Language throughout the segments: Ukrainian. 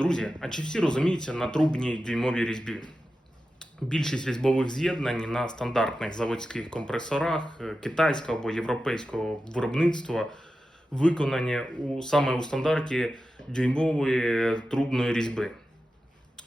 Друзі, а чи всі розуміються на трубній дюймовій різьбі? Більшість різьбових з'єднань на стандартних заводських компресорах е, китайського або європейського виробництва виконані у, саме у стандарті дюймової трубної різьби.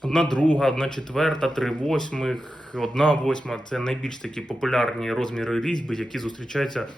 Одна друга, одна четверта, три восьмих, одна восьма це найбільш такі популярні розміри різьби, які зустрічаються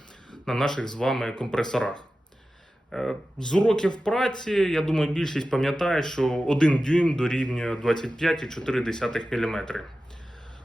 на наших з вами компресорах. Е, З уроків праці, я думаю, більшість пам'ятає, що 1 дюйм дорівнює 25,4 мм.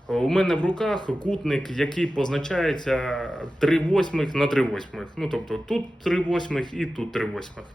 Е, У мене в руках кутник, який позначається 3 восьмих на 3 восьмих. Ну, тобто тут 3 восьмих і тут 3 восьмих.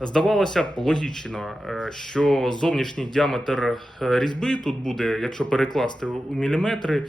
Здавалося б, логічно, е, що зовнішній діаметр різьби тут буде, якщо перекласти у міліметри,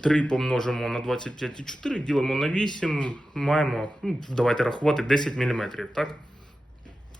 3 помножимо на 25,4, ділимо на 8, маємо, ну, давайте рахувати 10 мм, так?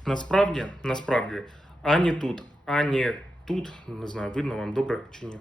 Насправді, насправді, ані тут, ані тут, не знаю, видно вам добре чи ні.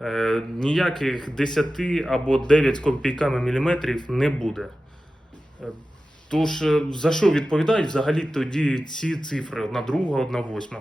Е, ніяких 10 або 9 з копійками міліметрів не буде. Е, Тож, е, за що відповідають взагалі тоді ці цифри? Одна друга, одна восьма.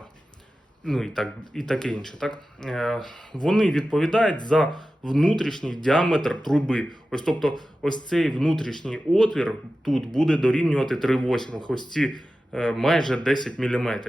Ну і так, і таке інше, так? Е, вони відповідають за внутрішній діаметр труби. Ось тобто, ось цей внутрішній отвір тут буде дорівнювати 3 восьмих, ось ці е, майже 10 мм.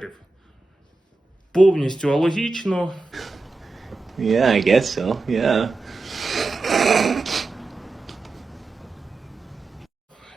Повністю алогічно, Yeah, I guess so. Yeah.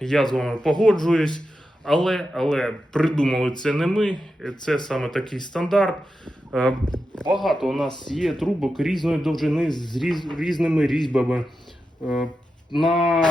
Я з вами погоджуюсь, але, але придумали це не ми, це саме такий стандарт. Е, Багато у нас є трубок різної довжини з різ, різними різьбами. Е, На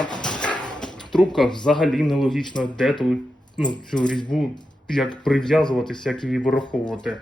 трубках взагалі нелогічно, де ту, ну, цю різьбу як прив'язуватися, як її вираховувати.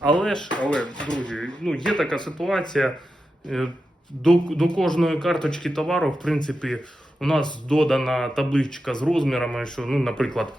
Але ж, але, друзі, ну, є така ситуація. е, До, до кожної карточки товару, в принципі, у нас додана табличка з розмірами, що, ну, наприклад,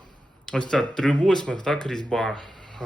ось ця 3 восьмих, так, різьба. е,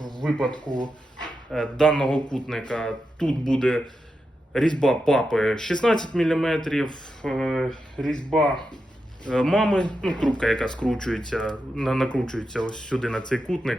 В випадку е, даного кутника тут буде різьба папи 16 мм, різьба е, мами, ну, трубка, яка скручується, накручується ось сюди на цей кутник.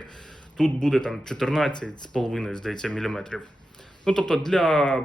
Тут буде там 14,5, здається, міліметрів. Ну, тобто для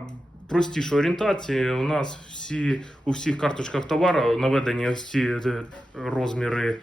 простішої орієнтацію. у нас всі, у всіх карточках товару наведені ось е, розміри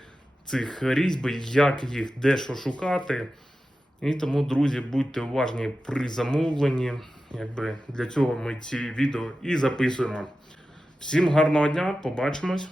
цих різьби, як їх де що шукати. І тому, друзі, будьте уважні при замовленні. Якби для цього ми ці відео і записуємо. Всім гарного дня, побачимось!